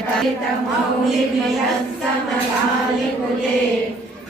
मौलिमयस्तमकालिकुले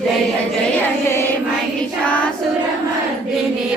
जय जय हे महिषासुरमर्दिनि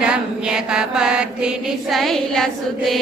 रम्यकपर्दिनि शैलसुते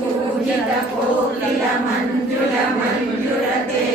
पूजितकोकिलमञ्जुलमञ्जुरते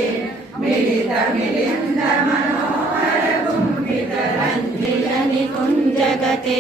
मिलितमिलिन्दमनोहरगुम्फितरञ्जिलनिकुञ्जगते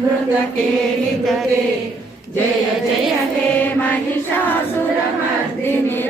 मृगगणभूतमहाशबरीगणरिङ्गणसंवृतकेलितते जय जय हे महिषासुरमर्दिनि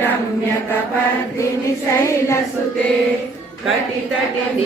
रम्यकपर्दिनि शैलसुते कटितटिनीतदुकूल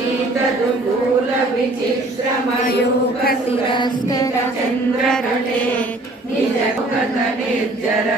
विचित्रमयूखसुरस्थितचन्द्ररटे निजगतनिर्जर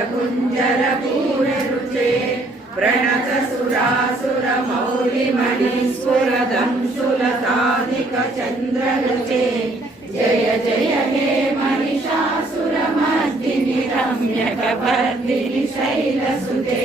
रम्यकपर्दिनि शैलसुते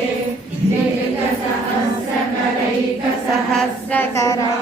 सहस्रकरा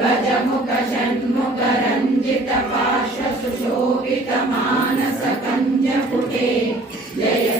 गजमुख षण्मुख रञ्जित पार्श्व सुशोभित मानस कञ्जपुटे जय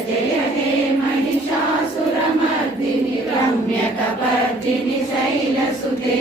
వర్ధిని శైలసుతే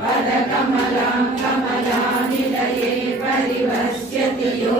పద కమలాం కమలానిలయే పరివస్యతి యో